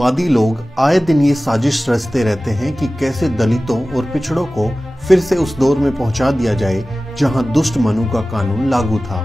मनुवादी लोग आए दिन ये साजिश रचते रहते हैं कि कैसे दलितों और पिछड़ों को फिर से उस दौर में पहुँचा दिया जाए, जहाँ दुष्ट मनु का कानून लागू था।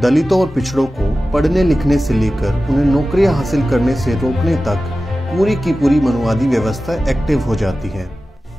दलितों और पिछड़ों को पढ़ने लिखने से लेकर उन्हें नौकरियाँ हासिल करने से रोकने तक पूरी की पूरी मनुवादी व्यवस्था एक्टिव हो जाती है।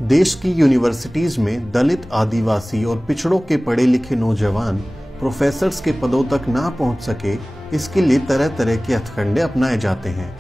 देश की यूनिवर्सिटीज में दलित, आदिवासी और पिछड़ों के पढ़े लिखे नौजवान प्रोफेसर्स के पदों तक ना पहुँच सके, इसके लिए तरह तरह के हथकंडे अपनाए जाते हैं।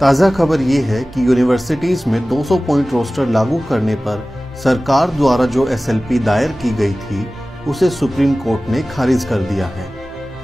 ताज़ा खबर ये है कि यूनिवर्सिटीज में 200 पॉइंट रोस्टर लागू करने पर सरकार द्वारा जो एसएलपी दायर की गई थी, उसे सुप्रीम कोर्ट ने खारिज कर दिया है।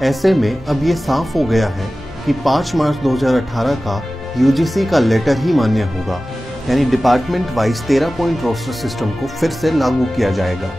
ऐसे में अब ये साफ़ हो गया है कि 5 मार्च 2018 का यूजीसी का लेटर ही मान्य होगा, यानी department wise 13 point roster system को फिर से लागू किया जाएगा।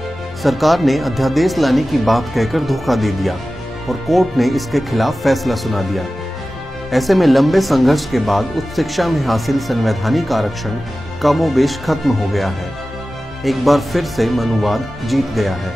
सरकार ने अध्यादेश लाने की बात कहकर धोखा दे दिया और कोर्ट ने इसके खिलाफ फैसला सुना दिया। ऐसे में लंबे संघर्ष के बाद उच्च शिक्षा में हासिल संवैधानिक आरक्षण कमोबेश खत्म हो गया है। एक बार फिर से मनुवाद जीत गया है।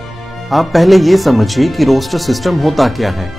आप पहले ये समझिए कि रोस्टर सिस्टम होता क्या है।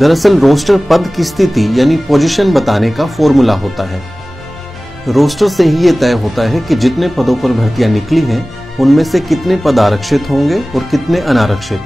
दरअसल रोस्टर पद की स्थिति यानी पोजीशन बताने का फॉर्मूला होता है। रोस्टर से ही ये तय होता है कि जितने पदों पर भर्तियाँ निकली हैं, उनमें से कितने पद आरक्षित होंगे और कितने अनारक्षित।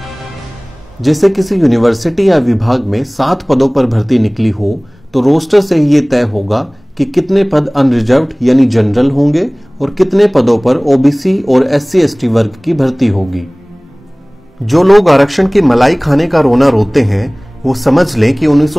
जैसे किसी यूनिवर्सिटी या विभाग में सात पदों पर भर्ती निकली हो तो रोस्टर से ये तय होगा कि कितने पद अनरिजर्व यानी जनरल होंगे और कितने पदों पर ओबीसी और एस सी वर्ग की भर्ती होगी। जो लोग आरक्षण की मलाई खाने का रोना रोते हैं, वो समझ लें कि उन्नीस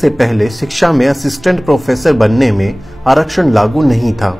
से पहले शिक्षा में असिस्टेंट प्रोफेसर बनने में आरक्षण लागू नहीं था।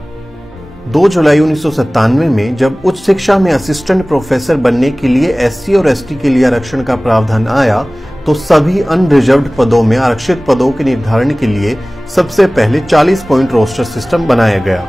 2 जुलाई उन्नीस सौ सत्तानवे में जब उच्च शिक्षा में असिस्टेंट प्रोफेसर बनने के लिए एससी और एसटी के लिए आरक्षण का प्रावधान आया तो सभी अनरिजर्व पदों में, आरक्षित पदों के निर्धारण के लिए सबसे पहले 40 पॉइंट रोस्टर सिस्टम बनाया गया।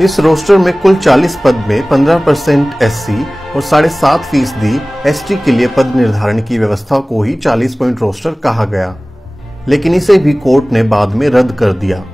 इस रोस्टर में कुल 40 पद में 15 परसेंट एस और साढ़े सात फ़ीसदी एसटी के लिए पद निर्धारण की व्यवस्था को ही 40 पॉइंट रोस्टर कहा गया। लेकिन इसे भी कोर्ट ने बाद में रद्द कर दिया।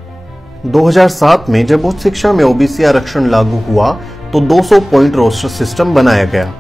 2007 में जब उच्च शिक्षा में ओबीसी आरक्षण लागू हुआ तो 200 पॉइंट रोस्टर सिस्टम बनाया गया।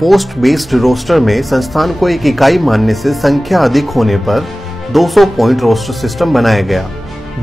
पोस्ट बेस्ड रोस्टर में संस्थान को एक इकाई मानने से संख्या अधिक होने पर 200 पॉइंट रोस्टर सिस्टम बनाया गया।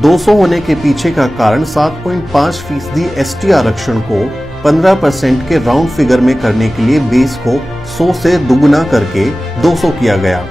200 होने के पीछे का कारण 7.5 फ़ीसदी एस आरक्षण को 15 परसेंट के राउंड फिगर में करने के लिए बेस को 100 से दुगुना करके 200 किया गया।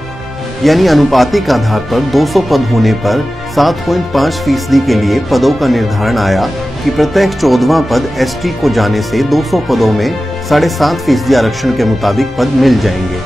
यानी अनुपातिक आधार पर 200 पद होने पर 7.5 फ़ीसदी के लिए पदों का निर्धारण आया कि प्रत्येक चौदवा पद एसटी को जाने से 200 पदों में साढ़े सात फ़ीसदी आरक्षण के मुताबिक पद मिल जाएँगे।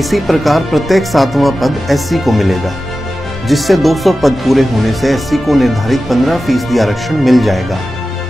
इसी प्रकार प्रत्येक सातवां पद एससी को मिलेगा, जिससे 200 पद पूरे होने से एससी को निर्धारित 15 फ़ीसदी आरक्षण मिल जाएगा।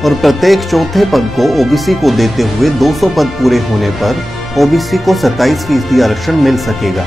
और प्रत्येक चौथे पद को ओबीसी को देते हुए 200 पद पूरे होने पर ओबीसी को 27 फ़ीसदी आरक्षण मिल सकेगा।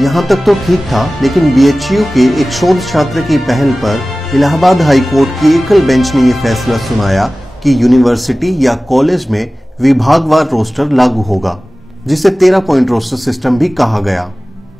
यहाँ तक तो ठीक था, लेकिन बीएचयू के एक शोध छात्र की पहल पर इलाहाबाद हाईकोर्ट की एकल बेंच ने यह फैसला सुनाया कि यूनिवर्सिटी या कॉलेज में विभागवार रोस्टर लागू होगा, जिसे 13 पॉइंट रोस्टर सिस्टम भी कहा गया।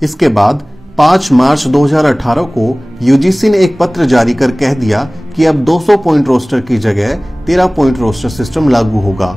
इसके बाद 5 मार्च 2018 को यूजीसी ने एक पत्र जारी कर कह दिया कि अब 200 पॉइंट रोस्टर की जगह 13 पॉइंट रोस्टर सिस्टम लागू होगा।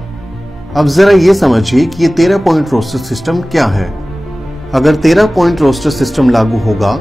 अब जरा ये समझिए कि ये 13 पॉइंट रोस्टर सिस्टम क्या है। अगर 13 पॉइंट रोस्टर सिस्टम लागू होगा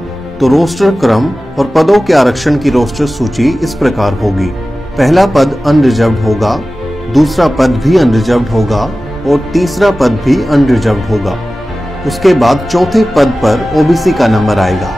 तो रोस्टर क्रम और पदों के आरक्षण की रोस्टर सूची इस प्रकार होगी। पहला पद अनरिजर्व होगा, दूसरा पद भी अनरिजर्व होगा, और तीसरा पद भी अनरिजर्व होगा। उसके बाद चौथे पद पर ओबीसी का नंबर आएगा,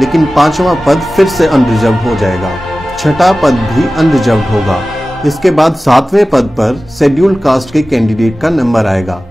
लेकिन पांचवा पद फिर से अनरिजर्व हो जाएगा। छठा पद भी अनरिजर्व होगा। इसके बाद सातवें पद पर शेड्यूल्ड कास्ट के कैंडिडेट का नंबर आएगा।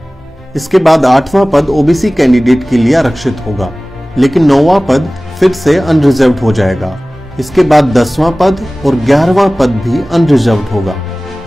इसके बाद आठवां पद ओबीसी कैंडिडेट के लिए आरक्षित होगा, लेकिन नौवा पद फिर से अनरिजर्व हो जाएगा। इसके बाद दसवां पद और ग्यारहवा पद भी अनरिजर्व होगा।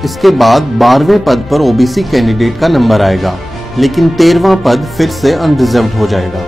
इसके बाद बारहवें पद पर ओबीसी कैंडिडेट का नंबर आएगा, लेकिन तेरहवा पद फिर से अनरिजर्व हो जाएगा।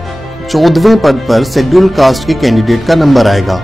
चौदहवें पद पर शेड्यूल कास्ट के कैंडिडेट का नंबर आएगा,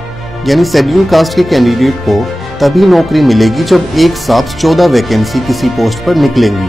यानी शेड्यूल कास्ट के कैंडिडेट को तभी नौकरी मिलेगी जब एक साथ चौदह वैकेंसी किसी पोस्ट पर निकलेंगी।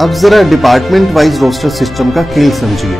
अब जरा डिपार्टमेंट वाइज रोस्टर सिस्टम का खेल समझिए।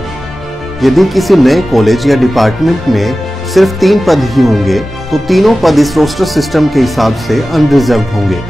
यदि किसी नए कॉलेज या डिपार्टमेंट में सिर्फ़ तीन पद ही होंगे तो तीनों पद इस रोस्टर सिस्टम के हिसाब से अनरिजर्व होंगे।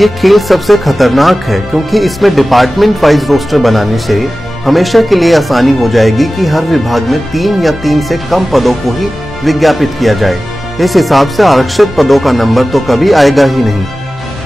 ये खेल सबसे खतरनाक है, क्योंकि इसमें डिपार्टमेंट वाइज रोस्टर बनाने से हमेशा के लिए आसानी हो जाएगी कि हर विभाग में तीन या तीन से कम पदों को ही विज्ञापित किया जाए। इस हिसाब से आरक्षित पदों का नंबर तो कभी आएगा ही नहीं।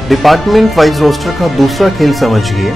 डिपार्टमेंट वाइज रोस्टर का दूसरा खेल समझिए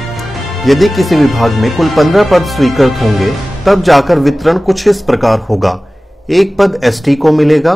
यदि किसी विभाग में कुल पंद्रह पद स्वीकृत होंगे, तब जाकर वितरण कुछ इस प्रकार होगा। एक पद एसटी को मिलेगा,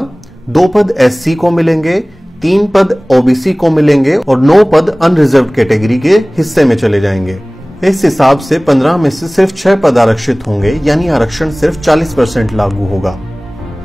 दो पद एससी को मिलेंगे, तीन पद ओबीसी को मिलेंगे और नौ पद अनरिजर्व कैटेगरी के हिस्से में चले जाएँगे। इस हिसाब से पंद्रह में से सिर्फ़ छह पद आरक्षित होंगे, यानी आरक्षण सिर्फ़ चालीस परसेंट लागू होगा।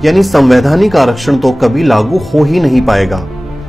यानी संवैधानिक आरक्षण तो कभी लागू हो ही नहीं पाएगा।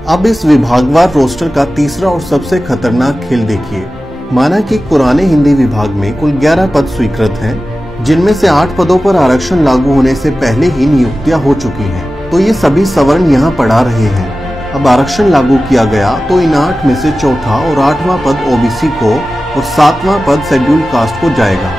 अब इस विभागवार रोस्टर का तीसरा और सबसे खतरनाक खेल देखिए। माना कि पुराने हिंदी विभाग में कुल 11 पद स्वीकृत हैं, जिनमें से आठ पदों पर आरक्षण लागू होने से पहले ही नियुक्तियाँ हो चुकी हैं, तो ये सभी सवर्ण यहाँ पढ़ा रहे हैं। अब आरक्षण लागू किया गया तो इन आठ में से चौथा और आठवां पद ओबीसी को और सातवां पद शेड्यूल कास्ट को जाएगा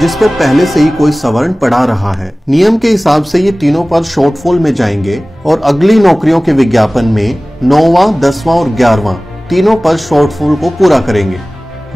जिस पर पहले से ही कोई सवर्ण पढ़ा रहा है। नियम के हिसाब से ये तीनों पद शॉर्टफॉल में जाएँगे और अगली नौकरियों के विज्ञापन में नौवा दसवां और ग्यारहवा तीनों पद शॉर्टफॉल को पूरा करेंगे।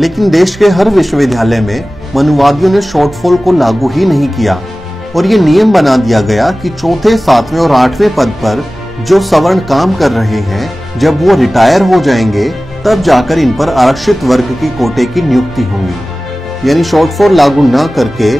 लेकिन देश के हर विश्वविद्यालय में मनुवादियों ने शॉर्टफॉल को लागू ही नहीं किया। और ये नियम बना दिया गया कि चौथे, सातवें और आठवें पद पर जो सवर्ण काम कर रहे हैं, जब वो रिटायर हो जाएँगे, तब जाकर इन पर आरक्षित वर्ग की कोटे की नियुक्ति होंगी। यानी शॉर्टफॉल लागू न करके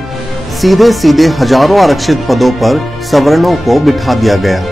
सीधे सीधे हज़ारों आरक्षित पदों पर सवर्णों को बिठा दिया गया।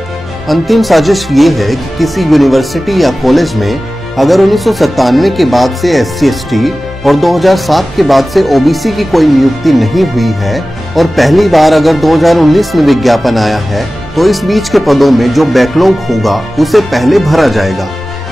अंतिम साजिश ये है कि किसी यूनिवर्सिटी या कॉलेज में अगर उन्नीस सौ सत्तानवे के बाद से एस सी और 2007 के बाद से ओबीसी की कोई नियुक्ति नहीं हुई है और पहली बार अगर 2019 में विज्ञापन आया है तो इस बीच के पदों में जो बैकलॉग होगा, उसे पहले भरा जाएगा।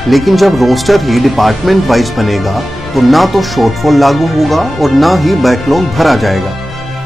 लेकिन जब रोस्टर ही डिपार्टमेंट वाइज बनेगा तो ना तो शॉर्टफॉल लागू होगा और ना ही बैकलॉग भरा जाएगा।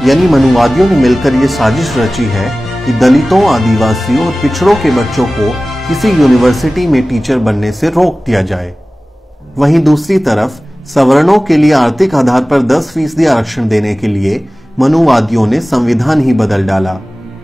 यानी मनुवादियों ने मिलकर ये साजिश रची है कि दलितों, आदिवासियों और पिछड़ों के बच्चों को किसी यूनिवर्सिटी में टीचर बनने से रोक दिया जाए। वहीं दूसरी तरफ़, सवर्णों के लिए आर्थिक आधार पर 10 फ़ीसदी आरक्षण देने के लिए मनुवादियों ने संविधान ही बदल डाला।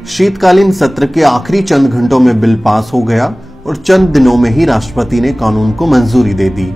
शीतकालीन सत्र के आखिरी चंद घंटों में बिल पास हो गया और चंद दिनों में ही राष्ट्रपति ने कानून को मंजूरी दे दी।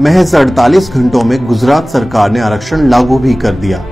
महज 48 घंटों में गुजरात सरकार ने आरक्षण लागू भी कर दिया।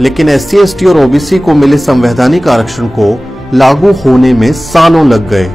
लेकिन एस सी और ओबीसी को मिले संवैधानिक आरक्षण को लागू होने में सालों लग गए।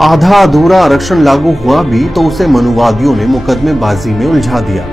आधा अधूरा आरक्षण लागू हुआ भी तो उसे मनुवादियों ने मुकदमेबाजी में उलझा दिया।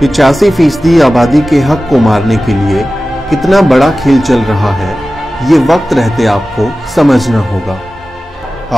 पिचासी फ़ीसदी आबादी के हक को मारने के लिए कितना बड़ा खेल चल रहा है, ये वक्त रहते आपको समझना होगा।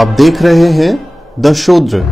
आप देख रहे हैं द शूद्र।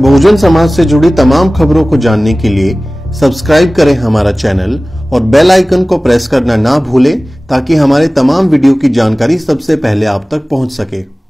बहुजन समाज से जुड़ी तमाम खबरों को जानने के लिए सब्सक्राइब करें हमारा चैनल और बेल आइकन को प्रेस करना ना भूलें ताकि हमारे तमाम वीडियो की जानकारी सबसे पहले आप तक पहुँच सके।